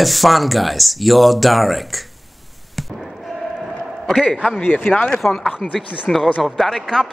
Have fun, guys. You're Darek. Okay, haben wir Finale von 78. Rosenhof Darek Cup.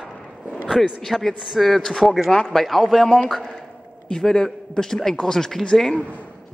Chris, ich habe jetzt äh, zuvor gesagt, bei Aufwärmung, ich werde bestimmt ein großes Spiel sehen.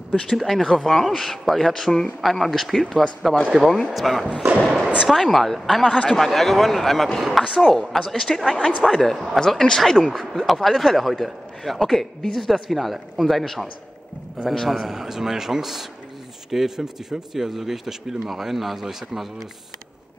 Bestimmt eine Revanche, weil er hat schon einmal gespielt. Du hast damals gewonnen. Zweimal. Zweimal. Einmal hast Einmal du. hat er gewonnen und einmal ich gewonnen. Ach so, also es steht ein- 1 beide. Also Entscheidung auf alle Fälle heute. Ja. Okay, wie siehst du das Finale und seine Chance? Seine Chancen. Also meine Chance steht 50-50, also so gehe ich das Spiel immer rein. Also ich sag mal so, es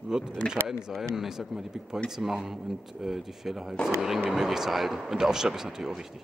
wird entscheidend sein, ich sag mal die Big Points zu machen und äh, die Fehler halt so gering wie möglich zu halten. Und der Aufschlag ist natürlich auch wichtig.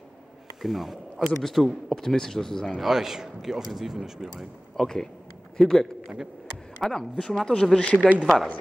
Genau. Also bist du optimistisch sozusagen? Ja, ich gehe offensiv in das Spiel rein. Okej. Viel Glück. Danke. Adam, wyszło na to, że wyżeście grali dwa razy.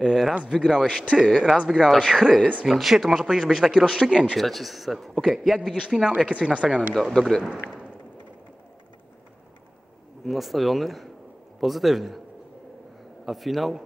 E, Raz wygrałeś ty, raz wygrałeś Chrys, więc dzisiaj to można powiedzieć, że będzie takie rozstrzygnięcie. Trzeci set. Okej, jak widzisz finał, jak jesteś nastawiony do, do gry? Nastawiony pozytywnie. A finał?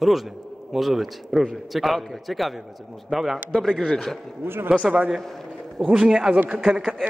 Różnie. Może być. Różnie. Ciekawie, Okej. ciekawie będzie może. Dobra, dobrej gry życzę. Losowanie. Różnie, also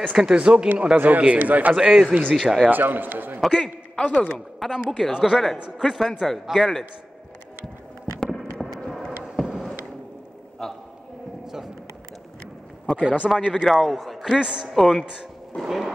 es könnte so gehen oder so gehen. Also er ist nicht sicher, ja. Ich auch nicht, deswegen. Okay, Auslosung. Adam Bukiel, Zgorzelec, Chris Fenzel, Gerlitz. Okay, losowanie wygrał Chris und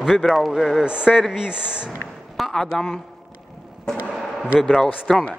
wybrał e, serwis, a Adam wybrał stronę.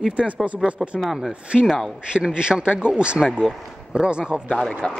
I w ten sposób rozpoczynamy finał 78. Rosenhof Darek Cup.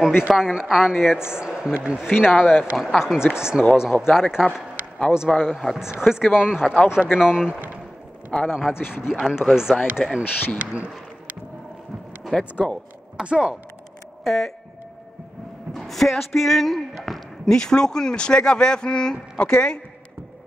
Und wir fangen an jetzt mit dem Finale von 78. Rosenhof Darek Cup. Auswahl hat Chris gewonnen, hat Aufschlag genommen. Adam hat sich für die andere Seite entschieden. Let's go. Ach so. Äh, fair spielen, nicht fluchen, mit Schläger werfen, okay?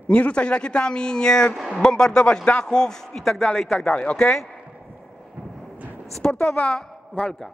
Nie rzucać rakietami, nie bombardować dachów i tak dalej, i tak dalej, okej? Sportowa walka.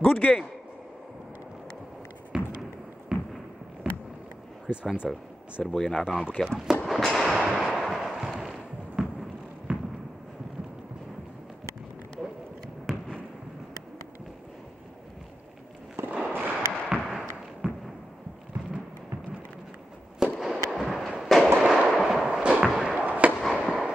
Good game. Chris Frenzel serwuje na Adama Bukiela.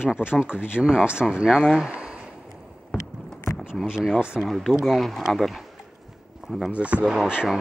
Już na początku widzimy ostrą wymianę. Znaczy może nie ostrą, ale długą. Adam, Adam zdecydował się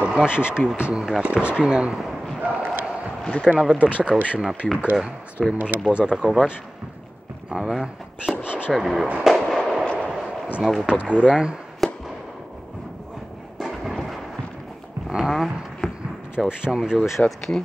podnosić piłki, grać topspinem. Tutaj nawet doczekał się na piłkę, z której można było zaatakować, ale przestrzelił ją. Znowu pod górę. A chciał ściągnąć ją do siatki.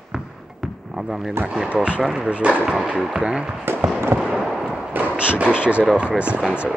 Adam jednak nie poszedł, wyrzucił tą piłkę. 30-0 Chris Fenzel.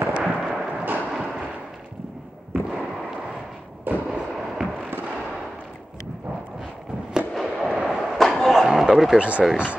No, dobry pierwszy serwis.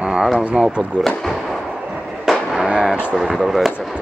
A, Adam znowu pod górę. Nie, czy to będzie dobra recepta.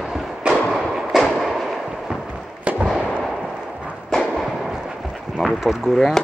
Znowu pod górę.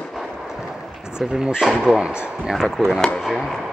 Chce wymusić błąd. Nie atakuje na razie.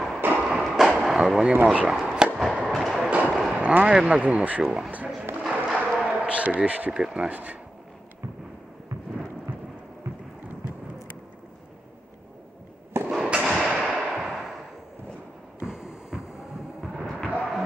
Albo nie może. A jednak wymusił błąd. 30-15.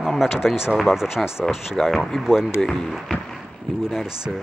No, mecze tenisowe bardzo często rozstrzygają i błędy, i, i winnersy.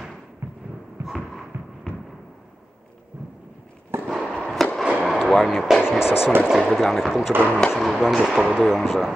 Ewentualnie później stosunek tych wygranych punktów do błędów powodują, że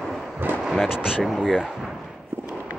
mecz przyjmuje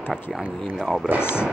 taki, a nie inny obraz.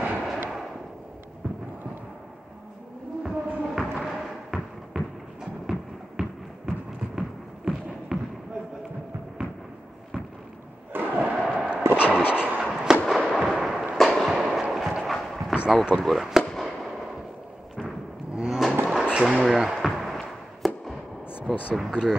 Po 30. Znowu pod górę. No, przejmuje sposób gry.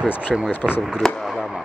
Chris przejmuje sposób gry Adama.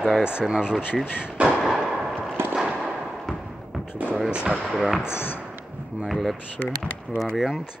Zdaje sobie narzucić. Czy to jest akurat najlepszy wariant.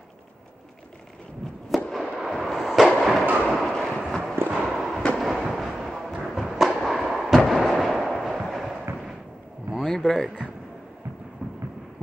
No i break.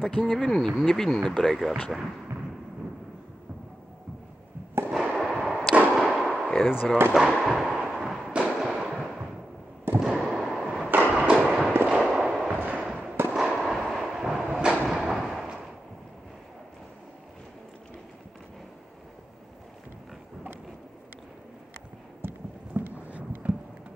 Taki niewinny, niewinny break raczej. 1-0 Adam.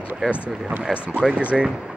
Also erste, wir haben ersten Break gesehen.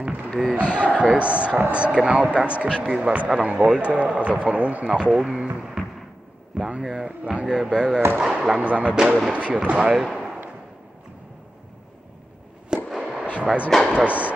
Eigentlich, Chris hat genau das gespielt, was Adam wollte. Also von unten nach oben. Lange, lange Bälle, langsame Bälle mit 4-3. Ich weiß nicht, ob das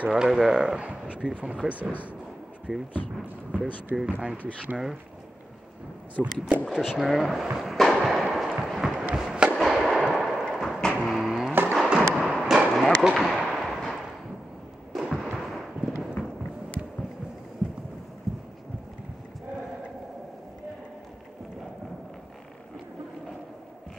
gerade der Spiel von Chris ist. Spielt, Chris spielt eigentlich schnell, sucht die Punkte schnell. Mal gucken.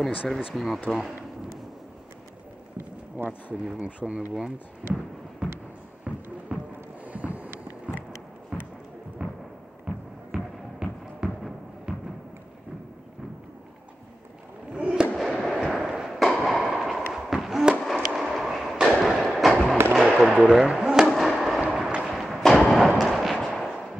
Spokojny serwis mimo to łatwy, niewymuszony błąd.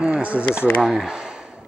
No jest to zdecydowanie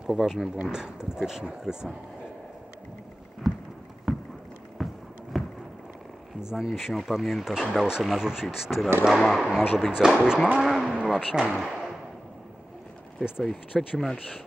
poważny błąd taktyczny Krysa. Zanim się opamiętasz dało sobie narzucić styl Adama, może być za późno, ale zobaczymy. Jest to ich trzeci mecz.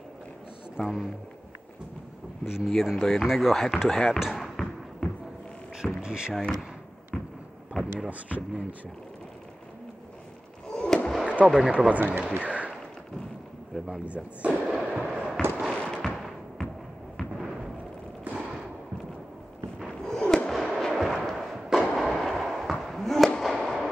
Stan brzmi 1 do 1, head to head. Czy dzisiaj padnie rozstrzygnięcie? Kto obejmie prowadzenie w ich rywalizacji?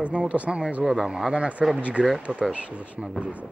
A teraz znowu to samo jest u Adama. Adam jak chce robić grę, to też zaczyna wyrzucać.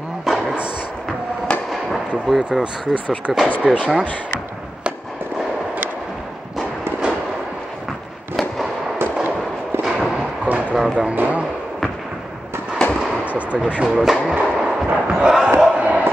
No, więc próbuję teraz Chrys troszkę przyspieszać. Kontra Adama. Co z tego się? No,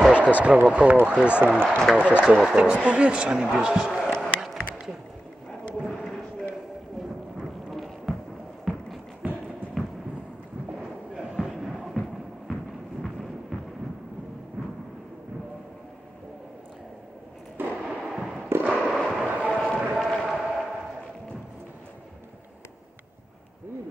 Troszkę sprowokował Chrysa, dał się. Z powietrza nie bierzesz.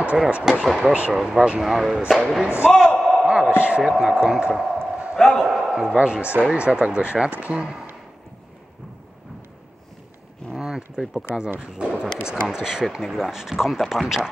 No teraz proszę, proszę, odważny serwis. Ale świetna kontra. Odważny serwis, atak do siatki. No i tutaj pokazał się, że potrafi z kontry świetnie grać. Kąta pancza.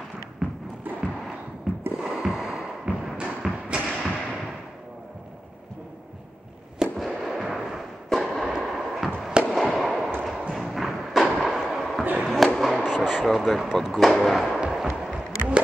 Przez środek, pod górę.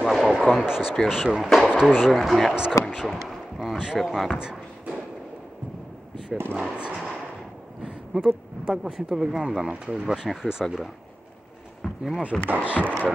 Złapał kąt, przyspieszył, powtórzy, nie, skończył. O, świetna akcja. Świetna akcja. No to tak właśnie to wygląda, no to jest właśnie chrysa gra. nie może wdać się w te,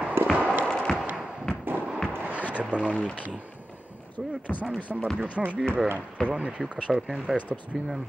w te baloniki. Które czasami są bardziej uciążliwe. Porządnie piłka szarpnięta jest top spinem.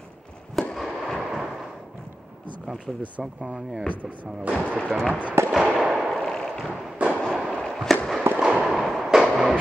Skończę wysoko, no nie jest to wcale łatwy temat.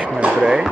Mieliśmy break.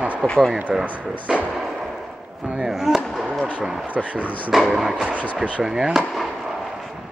No spokojnie teraz jest. No nie wiem, zobaczymy. Ktoś się zdecyduje na jakieś przyspieszenie.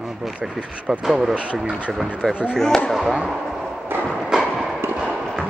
No bo jakieś przypadkowe rozstrzygnięcie będzie tak przed chwilą świata.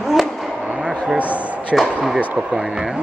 No, Chrys cierpliwie, spokojnie.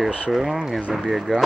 Teraz przyspieszył, nie zabiega.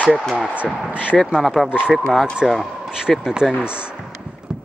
Świetna akcja. Świetna, naprawdę świetna akcja. Świetny tenis.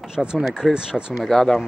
Szacunek Krys, szacunek Adam.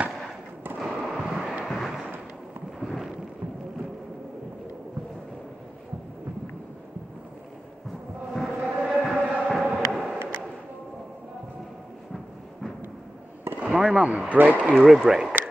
No i mamy break i rebreak.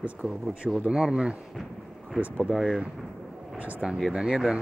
Wszystko wróciło do normy. Chrys podaje przy stanie 1-1.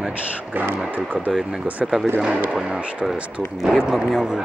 Mecz gramy tylko do jednego seta wygranego, ponieważ to jest turniej jednodniowy.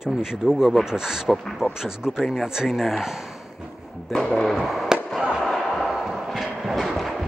Ciągnie się długo, bo przez, po, poprzez grupy eliminacyjne debel.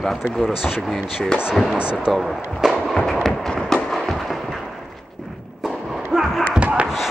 Dlatego rozstrzygnięcie jest jednosetowe.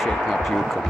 Świetna piłka.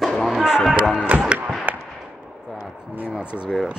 Broni się, broni się. Tak, nie ma co zbierać.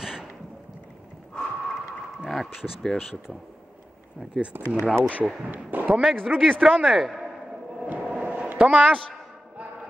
Jak przyspieszy to. Jak jest w tym rauszu. Tomek z drugiej strony! Tomasz!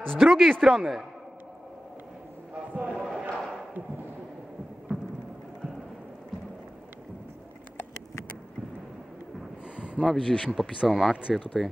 Z drugiej strony! No widzieliśmy popisową akcję tutaj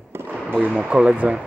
mojemu koledze,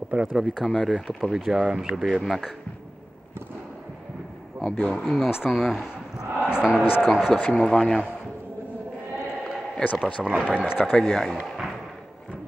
operatorowi kamery podpowiedziałem, żeby jednak objął inną stronę stanowisko do filmowania. Jest opracowana odpowiednia strategia i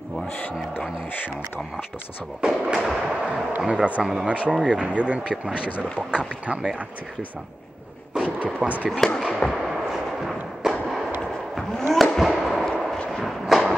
właśnie do niej się Tomasz dostosował. A my wracamy do meczu 1-1, 15-0 po kapitalnej akcji Chrysa. Szybkie, płaskie piłki.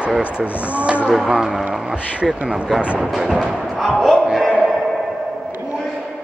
To jest to zrywane. Ma świetny nadgarstek tego.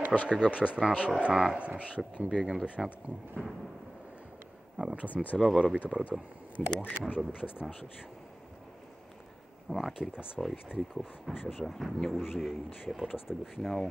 Troszkę go przestraszył, tak, tym szybkim biegiem do siatki. Ale czasem celowo robi to bardzo głośno, żeby przestraszyć. Ma kilka swoich trików. Myślę, że nie użyje ich dzisiaj podczas tego finału.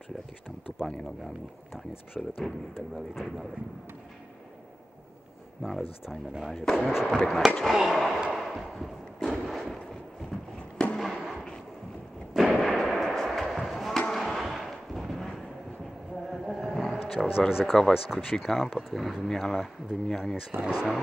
Czyli jakieś tam tupanie nogami, taniec przeryturny i tak dalej, i tak. No ale zostańmy na razie po 15. Chciał zaryzykować skrócika po tym wymiale, wymianie slice'em.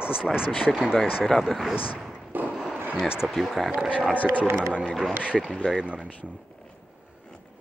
Ze slice'em świetnie daje sobie radę Chrys. Nie jest to piłka jakaś arcytrudna dla niego. Świetnie gra jednoręcznym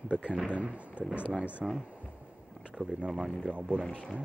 backendem tego slice'a. Aczkolwiek normalnie gra oburęczny.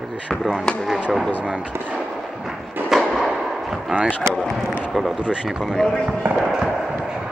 Będzie się bronić, będzie A i szkoda, szkoda, dużo się nie pomylił.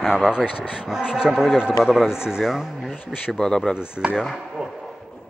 Ja, war richtig. No, chciałem powiedzieć, że to była dobra decyzja. Rzeczywiście była dobra decyzja.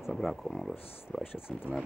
Zabrakło może z 20 cm.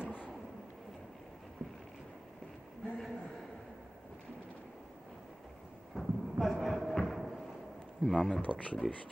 I mamy po 30.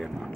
Genau.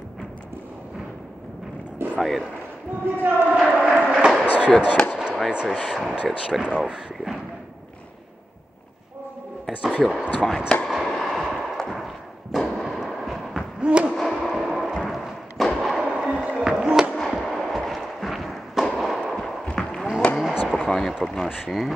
Ah, jeder. Es führt 40, und jetzt streckt auf. Hier. Erste Führung, 2 Spokojnie podnosi.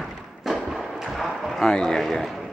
Ajajaj. Aj.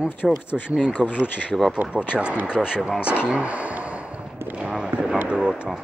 No, chciał w coś miękko wrzucić chyba po, po ciasnym krosie wąskim. Ale chyba było to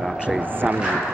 raczej za miękko.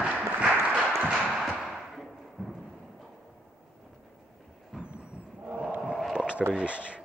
Po 40.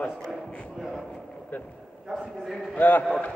Was? Okay. Ja, okay.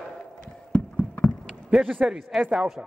Pierwszy serwis, Esta Ausza.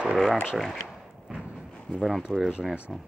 Które raczej gwarantuję, że nie są.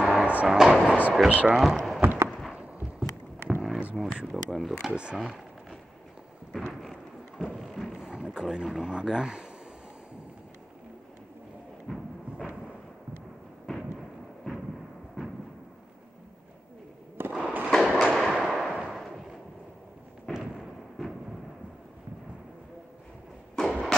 No i co? Spiesza. No i zmusił do błędu Chrysa. Mamy kolejną równowagę.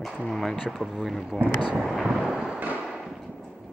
W takim momencie podwójny błąd.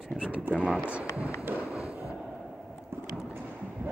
Ciężki temat.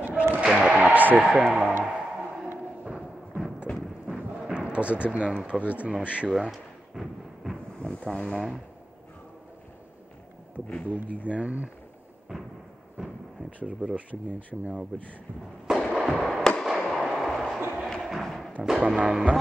Ciężki temat na psychę, na pozytywną, pozytywną siłę mentalną. To był długi gem. I czyżby rozstrzygnięcie miało być tak banalne?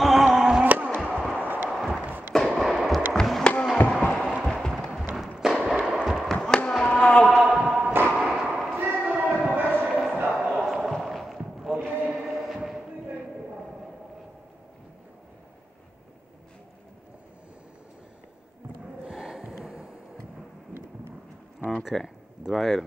2-1.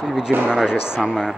Czyli widzimy na razie same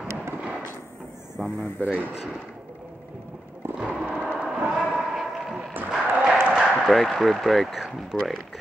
same breaki. Break, break, break, break.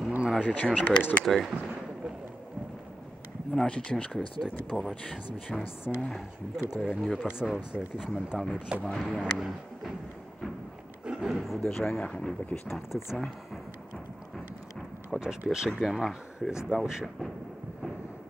No, na razie ciężko jest tutaj. Na ciężko jest tutaj typować zwycięzcę. Tutaj nie wypracował sobie jakiejś mentalnej przewagi ani, ani w uderzeniach, ani w jakiejś taktyce. Chociaż w pierwszych gemach zdał się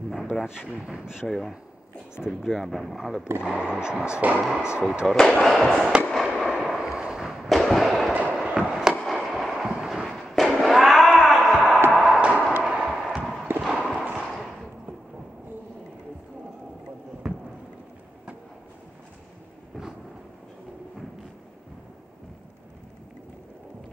nabrać i przejął styl gry Adama, ale później wrócił na swój, swój tor.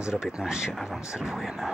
0,15, 2-1, 0,15. Adam serwuje na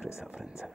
Chrysa w ręce.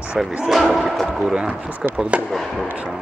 Serwis też taki pod górę. Wszystko pod górę, kurczę.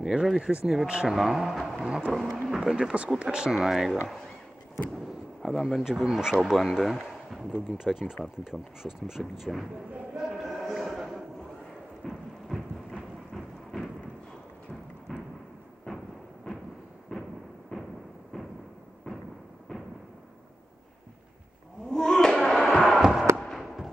Jeżeli Chrys nie wytrzyma, no to będzie to skuteczne na jego. Adam będzie wymuszał błędy drugim, trzecim, czwartym, piątym, szóstym przebiciem.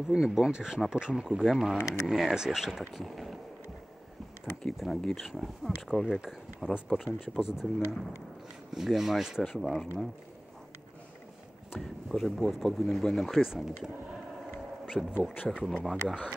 Podwójny błąd jeszcze na początku gema nie jest jeszcze taki, taki tragiczny. Aczkolwiek rozpoczęcie pozytywne gema jest też ważne. Gorzej było z podwójnym błędem Chrysa, gdzie przy dwóch, trzech równowagach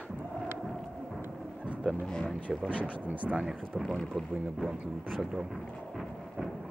w pewnym momencie właśnie przy tym stanie Chrys popełnił podwójny błąd i przegrał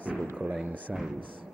swój kolejny serwis.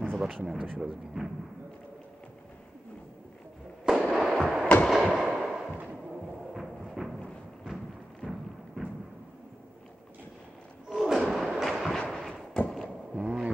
No zobaczymy jak to się rozwinie.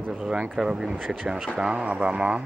Widzę, że ręka robi mu się ciężka. Adama.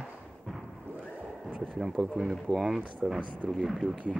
Przed chwilą podwójny błąd. Teraz z drugiej piłki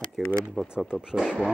takie ledwo co to przeszło.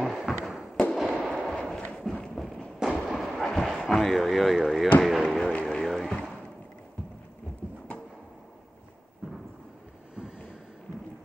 Oj, oj, oj, oj, oj, oj, oj.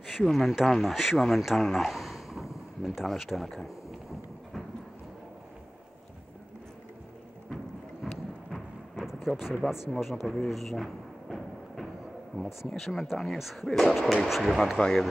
Siła mentalna, siła mentalna. Mentale sztelkę. Takiej obserwacji można powiedzieć, że mocniejszy mentalnie jest Chrys, aczkolwiek przegrywa 2-1.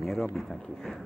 Nie robi takich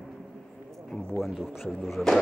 błędów przez duże B.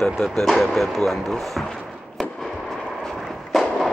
D, D, D, D, D błędów.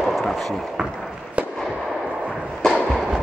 Potrafi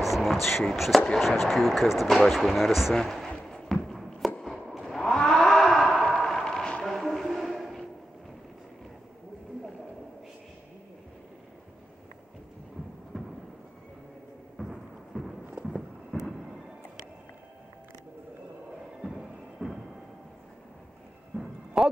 zmóc się i przyspieszać piłkę, zdobywać winersy.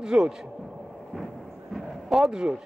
Odrzuć! Odrzuć!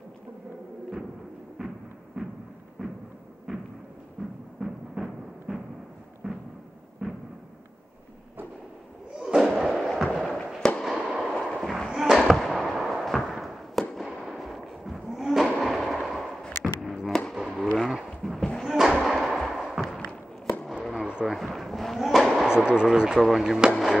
Dużo ryzykowań nie będzie.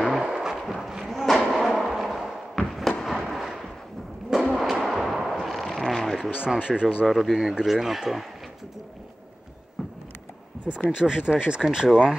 A, jak już sam się wziął za robienie gry, no to to skończyło się tak jak się skończyło.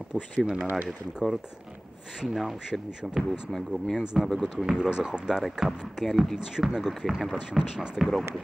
Opuścimy na razie ten kort. Finał 78. międzynarodowego turnieju Rozechow-Darek Cup w Gerlitz 7 kwietnia 2013 roku.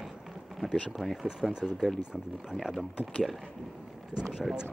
Na pierwszym planie Chrystujący z Gerlitz, na drugim planie Adam Bukiel.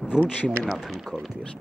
Wrócimy na ten kort jeszcze.